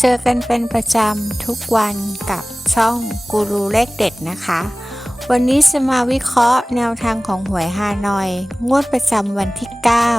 เจอกันเป็นประจำทุกวันกับช่องกูรูเลขเด็ดนะคะ วันนี้จะมาวิเคราะห์แนวทางของหวยฮานอย งวดประจำวันที่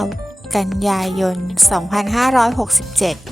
9 กันยายน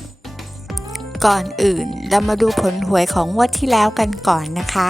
2567 ก่อนอื่นเรามาดูผลหวยของงวดที่แล้วกันก่อนนะคะ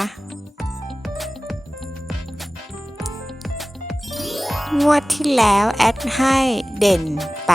งวดที่แล้วแอดให้เด่น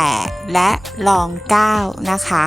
8 และรอง 9 นะคะ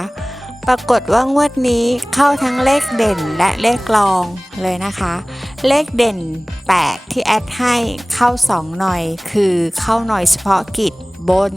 ปรากฏว่างวดนี้เข้าทั้งเลขเด่นและเลขรองเลยนะคะ เลขเด่น 8 ที่แอดให้เข้า 2 หน่อย คือเข้าหน่อยเฉพาะกิจบน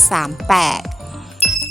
038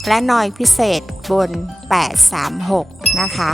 และหน่อยพิเศษบน 836 นะคะ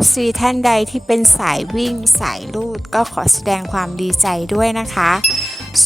FC ท่านใดที่เป็นสายวิ่งสายลูดก็ขอแสดงความดีใจด้วยนะคะ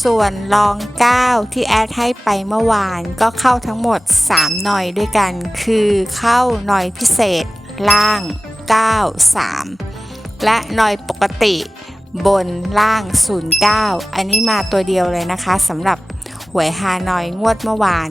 ส่วนรอง 9 ที่แอดให้ไปเมื่อวานก็เข้าทั้งหมด 3 หน่อยด้วยกัน คือเข้าหน่อยพิเศษ ล่าง 9 3 และหน่อยปกติบนล่าง 09 อันนี้มาตัวเดียวเลยนะคะสำหรับหวยฮานอยงวดเมื่อวาน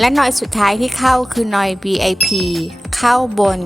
และหน่อยสุดท้ายที่เข้าคือหน่อย VIP เข้าบน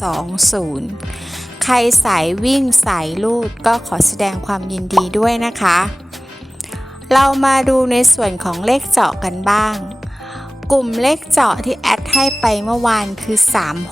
920 ใครสายวิ่งสายลูดก็ขอแสดงความยินดีด้วยนะคะ เรามาดูในส่วนของเลขเจาะกันบ้าง กลุ่มเลขเจาะที่แอดให้ไปเมื่อวานคือ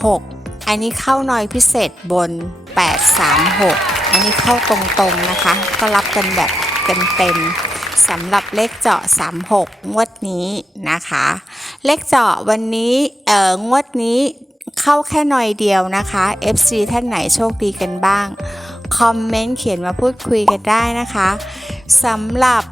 36 อันนี้เข้านอยพิเศษบน 836 อันนี้เข้าตรงๆนะคะ ก็รับกันแบบเต็มๆ สำหรับเลขเจาะ 36 งวดนี้นะคะ เลขเจาะวันนี้เอ่องวดนี้เข้าแค่หน่อยเดียวนะคะ FC ท่านไหนโชคดีกันบ้าง คอมเมนต์เขียนมาพูดคุยกันได้นะคะสำหรับ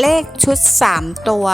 เลขชุด 3 ตัว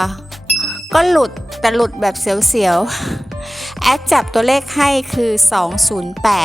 ก็หลุดแต่หลุดแบบเสียวๆ แอดจับตัวเลขให้คือ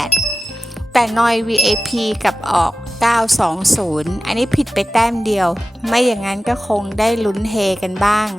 208 แต่นอย VAP กับออก 920 อันนี้ผิดไปแต้มเดียว ไม่อย่างนั้นก็คงได้ลุ้นเฮกันบ้าง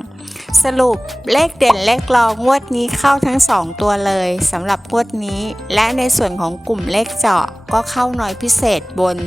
สรุปเลขเด่นเลขรองงวดนี้เข้าทั้ง 2 ตัวเลยสำหรับงวดนี้ และในส่วนของกลุ่มเลขเจาะก็เข้าน้อยพิเศษบน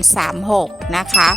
36 นะคะ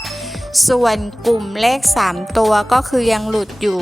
ส่วนกลุ่มเลข 3 ตัวก็คือยังหลุดอยู่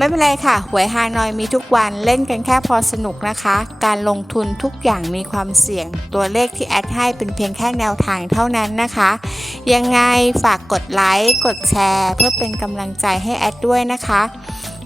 ไม่เป็นไรค่ะ หวยฮานอยมีทุกวันเล่นกันแค่พอสนุกนะคะ การลงทุนทุกอย่างมีความเสี่ยง ตัวเลขที่แอดให้เป็นเพียงแค่แนวทางเท่านั้นนะคะ ยังไงฝากกดไลค์กดแชร์เพื่อเป็นกำลังใจให้แอดด้วยนะคะ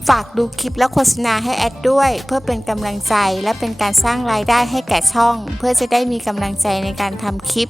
ฝากดูคลิปและโฆษณาให้แอดด้วย เพื่อเป็นกำลังใจและเป็นการสร้างรายได้ให้แก่ช่อง เพื่อจะได้มีกำลังใจในการทำคลิป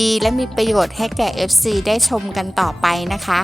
ดีๆ และมีประโยชน์ให้แก่ FC ได้ชมกันต่อไปนะคะ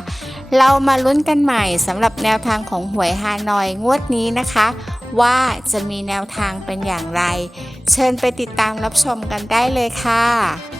เรามาลุ้นกันใหม่สำหรับแนวทางของหวยฮานอยงวดนี้นะคะ ว่าจะมีแนวทางเป็นอย่างไร เชิญไปติดตามรับชมกันได้เลยค่ะ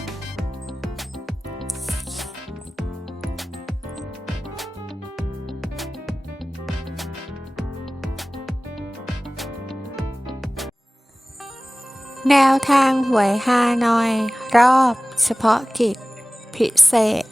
แนวทางหวยฮานอย รอบเฉพาะกิจ พิเศษ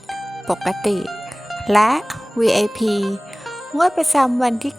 ปกติ และ VIP งวดประจำวันที่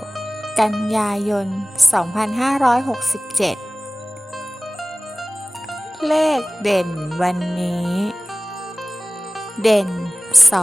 9 กันยายน 2567 เลขเด่นวันนี้ เด่น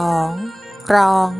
2 รอง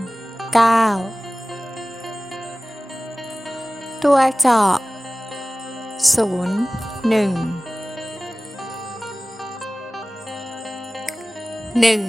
9 ตัวเจาะ 0 1หนึ่ง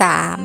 สาม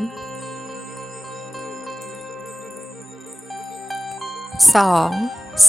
สอง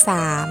สาม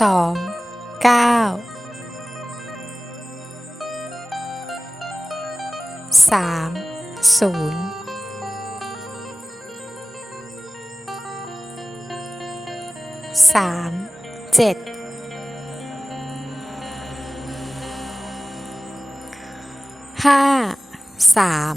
สองเก้าสามศูนย์ สามเจ็ดห้าสาม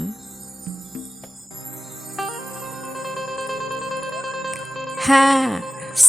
ห้า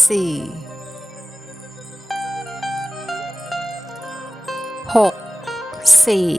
สี่หกสี่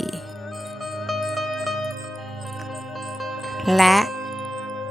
และ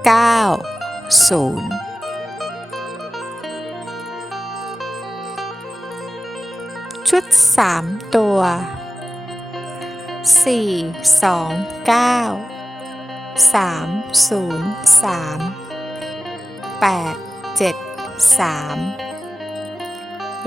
เก้าศูนย์ ดสามตัวสี่สองเก้าสามศูนย์สามแปดเจ็ดสาม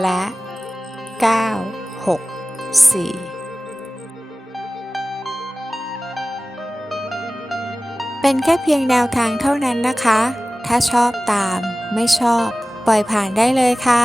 และเก้าหกสี่เป็นแค่เพียงแนวทางเท่านั้นนะคะ ถ้าชอบตาม ไม่ชอบ ปล่อยผ่านได้เลยค่ะ